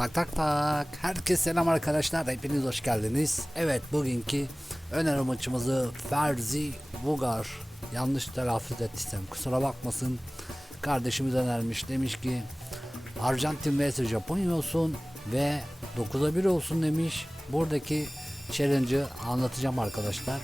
Tak tak tak. Herkese selam arkadaşlar. Hepiniz hoş geldiniz. Evet bugünkü öneri maçımızı Ferzi Vugar yanlış telaffuz ettiysem kusura bakmasın. Kardeşimiz önermiş. Demiş ki Arjantin vs Japonya olsun ve 9'a 1 olsun demiş. Buradaki challenge'ı anlatacağım arkadaşlar.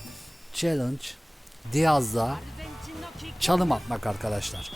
Challenge Diaz'da çalım atmak arkadaşlar.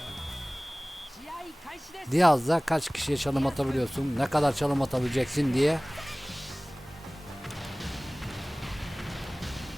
Diaz'da kaç kişiye çalım atabiliyorsun, ne kadar çalım atabileceksin diye.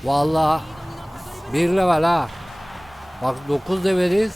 Vallahi bir level ha. Bak 9 leveliz.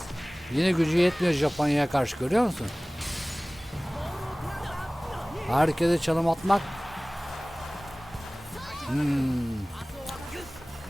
Yine gücü yetmiyor Japonya'ya karşı görüyor musun? Herkese çalım atmak. Hmm.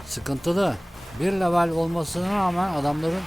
Sıkıntılı. Bir level olmasına rağmen adamların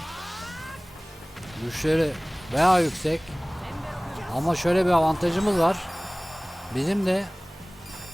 güçleri veya yüksek. Ama şöyle bir avantajımız var. Bizim de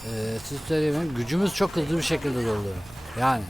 e, siz söyleyeyim gücümüz çok hızlı bir şekilde doluyor. Yani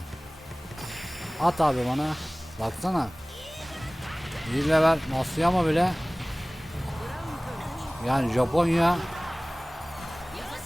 at abi bana. Baksana. Bir level Matsuyama bile yani Japonya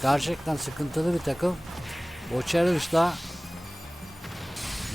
gerçekten sıkıntılı bir takım. O challenge'da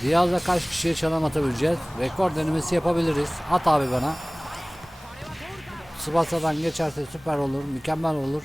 Diaz'la kaç kişiye çalım atabileceğiz? Rekor denemesi yapabiliriz. At abi bana. Tsubasa'dan geçerse süper olur, mükemmel olur.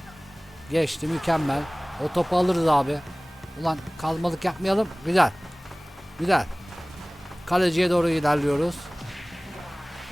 Geçti, mükemmel. O topu alırız abi. Ulan kalmalık yapmayalım. Güzel. Güzel. Kaleciye doğru ilerliyoruz.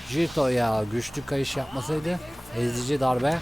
Jito ya güçlü kayış yapmasaydı ezici darbe.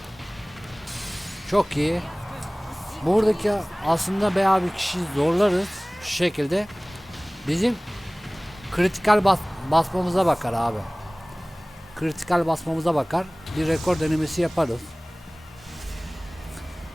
Çok iyi. Buradaki aslında bayağı bir kişi zorlarız şu şekilde. Bizim kritikal bas basmamıza bakar abi. Kritikal basmamıza bakar. Bir rekor denemesi yaparız.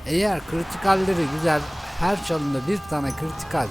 Eğer kritikalleri güzel her çalımda bir tane kritikal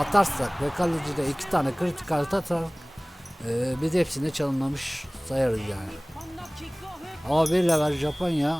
atarsak ve kalecide iki tane kritikal atar e, biz hepsini çalımlamış sayarız yani. Ama bir level Japonya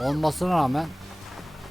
olmasına rağmen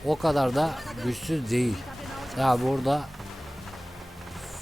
o kadar da güçsüz değil. Ya burada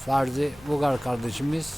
Ferdi Bugar kardeşimiz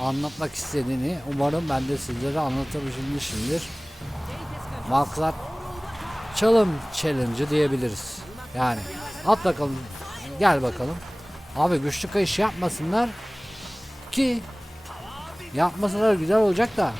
anlatmak istediğini umarım ben de sizlere anlatabilmişimdir. Maksat çalım challenge diyebiliriz. Yani at bakalım gel bakalım. Abi güçlü kayış yapmasınlar ki yapmasalar güzel olacak da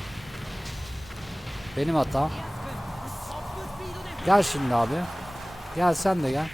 benim hatam. Gel şimdi abi. Gel sen de gel.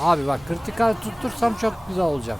Abi bak kritikal tuttursam çok güzel olacak.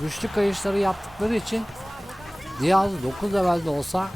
Güçlü kayışları yaptıkları için Diaz 9 levelde olsa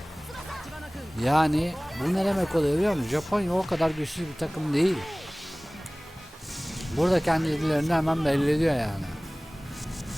yani bu ne demek oluyor biliyor musun? Japonya o kadar güçlü bir takım değil. Burada kendilerini hemen belli ediyor yani.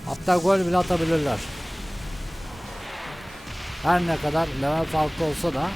Hatta gol bile atabilirler. Her ne kadar level farkı olsa da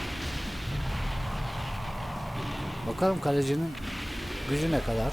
Bakalım kalecinin gücü ne kadar.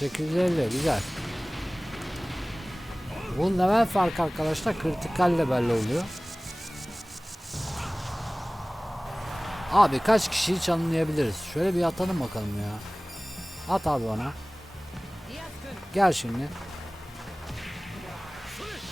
...850 güzel. Bu level farkı arkadaşlar kritikalle belli oluyor. Abi kaç kişiyi çalınlayabiliriz? Şöyle bir atalım bakalım ya. At abi bana. Gel şimdi.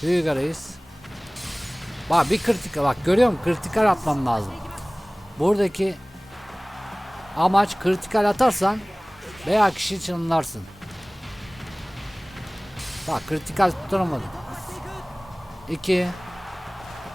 Hyuga reis. Bak bir kritikal bak görüyor musun? Kritikal atmam lazım. Buradaki amaç kritikal atarsan veya kişi çalınlarsın. Bak kritikal tutturamadım. 2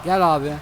Gel abi.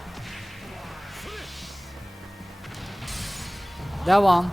Devam.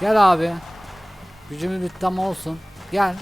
Gel abi. Gücümü bir tam olsun. Gel.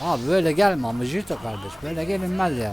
Abi böyle gelme ama Jito kardeş. Böyle gelinmez ya.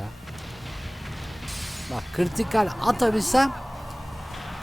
Bak kritikal atabilsem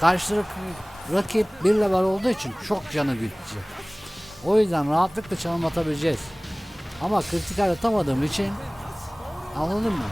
karşı rakip bir level olduğu için çok canı güçlü. O yüzden rahatlıkla çalım atabileceğiz. Ama kritikal atamadığım için anladın mı?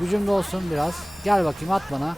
Gücüm olsun biraz. Gel bakayım at bana.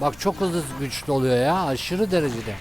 Bak çok hızlı güçlü oluyor ya. Aşırı derecede.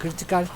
Kritikal.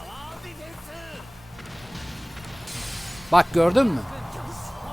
Bak gördün mü?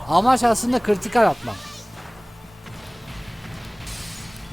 Amaç aslında kritikal atmak.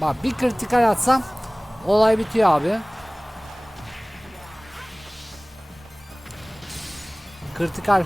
Bak bir kritikal atsam olay bitiyor abi. Kritikal.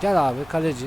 Gel abi kaleci.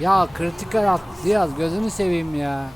Ya kritikal at Diaz gözünü seveyim ya.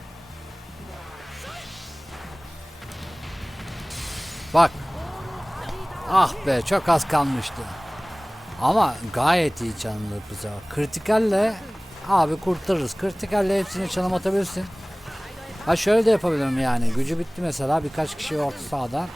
Bak. Ah be çok az kalmıştı. Ama gayet iyi çalımlı bu. Kritikalle abi kurtarırız. Kritikalle hepsini çalım atabilirsin. Ha şöyle de yapabilirim yani. Gücü bitti mesela birkaç kişi orta sahadan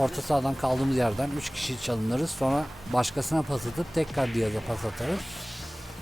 orta sahadan kaldığımız yerden 3 kişi çalınırız. Sonra başkasına pas atıp tekrar Diaz'a pas atarız.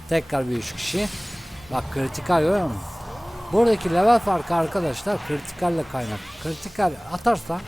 Tekrar bir 3 kişi. Bak kritikal görüyor musun? Buradaki level farkı arkadaşlar kritikalle kaynak. Kritikal atarsa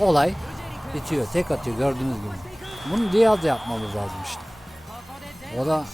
olay bitiyor. Tek atıyor gördüğünüz gibi. Bunu Diaz da yapmamız lazım işte. O da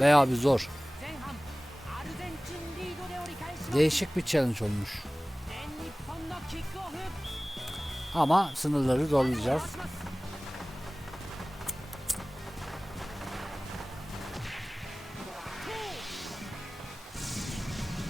bayağı bir zor. Değişik bir challenge olmuş. Ama sınırları zorlayacağız.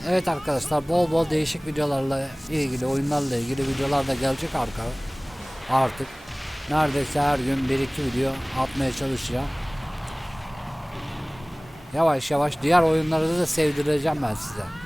Evet arkadaşlar bol bol değişik videolarla ilgili oyunlarla ilgili videolar da gelecek arka artık. Neredeyse her gün 1-2 video atmaya çalışacağım. Yavaş yavaş diğer oyunları da sevdireceğim ben size.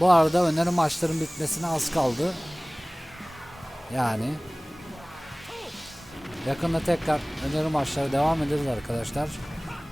Bu arada öneri maçların bitmesine az kaldı. Yani yakında tekrar öneri maçları devam ederiz arkadaşlar.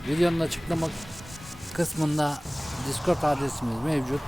Videonun açıklama kısmında Discord adresimiz mevcut.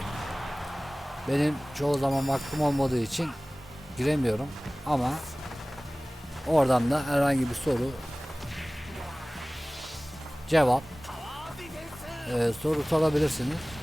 Benim çoğu zaman vaktim olmadığı için giremiyorum ama oradan da herhangi bir soru cevap e, soru sorabilirsiniz.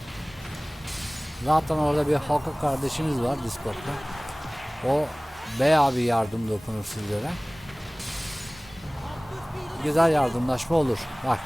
Zaten orada bir Hakan kardeşimiz var Discord'da. O bayağı bir yardım dokunur sizlere. Güzel yardımlaşma olur. Bak.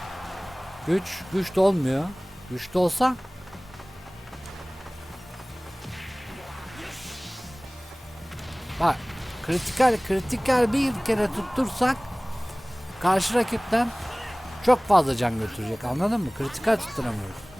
Güç, güç de olmuyor. Güç de olsa Bak kritikal kritikal bir kere tuttursak karşı rakipten çok fazla can götürecek anladın mı? Kritikal tutturamıyoruz.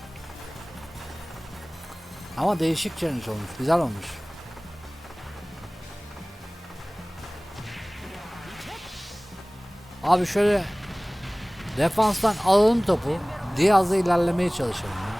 Ama değişik challenge olmuş. Güzel olmuş. Abi şöyle defanstan alalım topu. Diaz'la ilerlemeye çalışalım. Ya.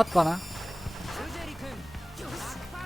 At bana.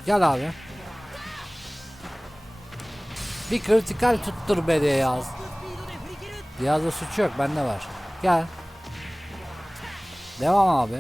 Gel abi. Bir kritikal tuttur be Diaz. Diaz'da suç yok bende var. Gel. Devam abi.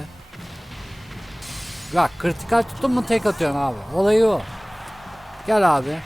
Bak kritikal tuttun mu tek atıyorsun abi. Olayı o. Gel abi.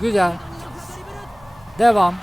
Güzel. Devam.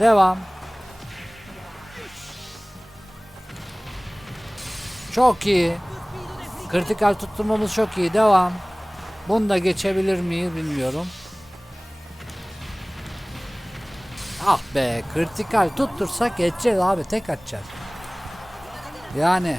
Devam. Çok iyi. Kritikal tutturmamız çok iyi. Devam. Bunu da geçebilir miyiz bilmiyorum. Ah be kritikal tuttursak geçeceğiz abi tek atacağız. Yani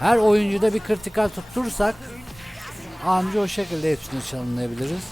her oyuncuda bir kritikal tuttursak anca o şekilde hepsini çalınlayabiliriz.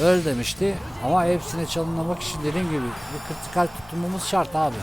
Öyle demişti ama hepsini çalınlamak için dediğim gibi bir kritikal tutturmamız şart abi.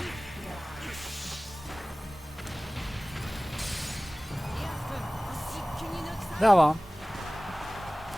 Devam.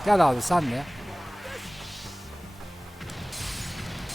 Gel abi sen de.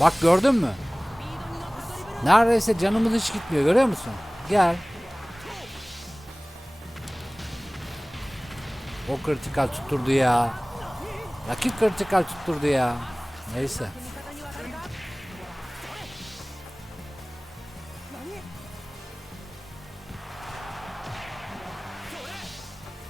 Bak gördün mü? Neredeyse canımız hiç gitmiyor görüyor musun? Gel. O kritikal tutturdu ya. Rakip kritikal tutturdu ya. Neyse.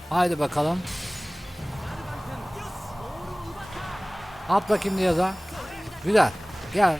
Haydi bakalım. At bakayım Diyaza. Güzel. Gel.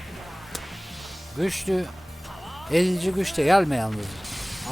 Güçlü. Ezici güçte gelme yalnız.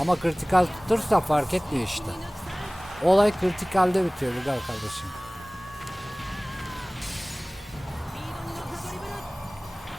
Ama kritikal tutursa fark etmiyor işte. Olay kritikalde bitiyor güzel kardeşim.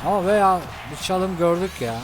Ama veya bir çalım gördük ya.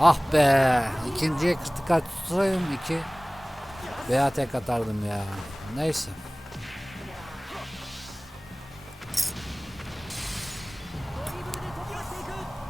Ah be. ikinciye kritikal tutsaydım iki veya tek atardım ya. Neyse.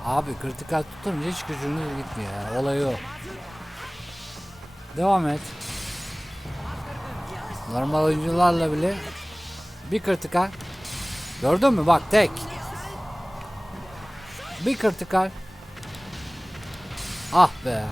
Abi kritikal tutunca hiç gücünüz gitmiyor yani. Olayı o. Devam et. Normal oyuncularla bile bir kritikal. Gördün mü bak tek. Bir kritikal. Ah be.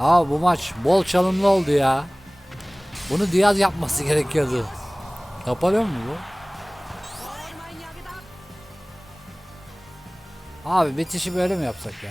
Aa bu maç bol çalımlı oldu ya. Bunu Diaz yapması gerekiyordu. Yapalıyor mu bu? Abi bitişi böyle mi yapsak ya?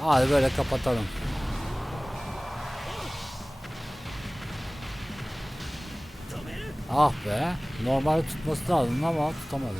Hadi böyle kapatalım. Ah be. Normal tutması lazım ama tutamadı.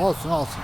Olsun olsun.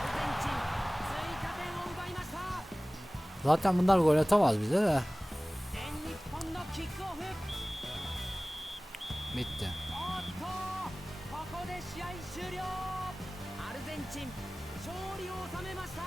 Zaten bunlar gol atamaz bize de. Bitti. ここで試合終了アルゼンチン勝利を収めました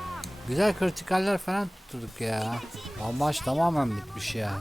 Güzel kritikaller falan tutturduk ya. Ama maç tamamen bitmiş ya.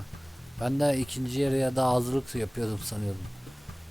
Ben de ikinci yarıya daha hazırlık yapıyordum sanıyordum.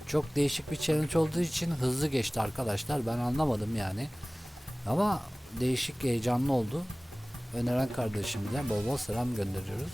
Çok değişik bir challenge olduğu için hızlı geçti arkadaşlar. Ben anlamadım yani. Ama değişik heyecanlı oldu. Öneren kardeşimize bol bol selam gönderiyoruz.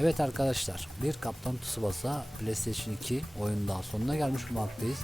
Evet arkadaşlar bir Kaptan Tsubasa PlayStation 2 oyun daha sonuna gelmiş bulunmaktayız.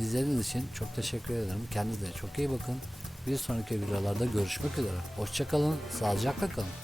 İzlediğiniz için çok teşekkür ederim. Kendinize çok iyi bakın. Bir sonraki videolarda görüşmek üzere. Hoşçakalın, sağlıcakla kalın.